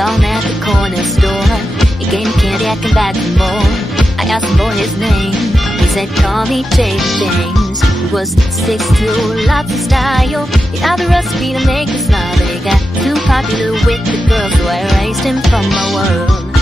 at the corner store. He gave me candy, I came back for more. I asked him for his name. He said, call me Jay James. He was six two, lots style. He had the recipe to make me smile, They got too popular with the girls, so I erased him from my world.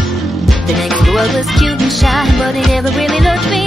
The next boy was cute and shy, but he never really looked me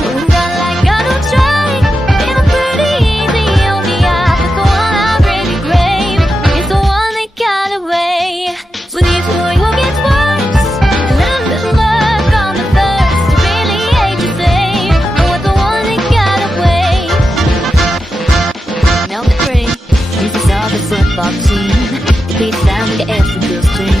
all the football team. The beat sound like an Essendon stream.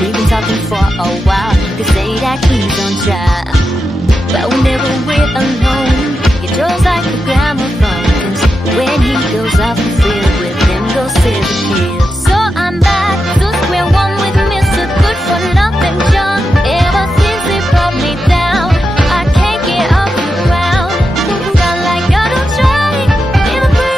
We've been talking for a while, could say that he's on track. But whenever we're alone,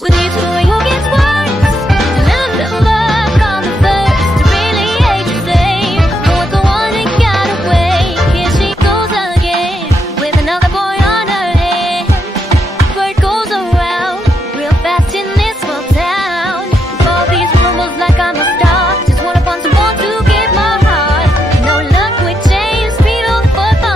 with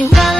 you got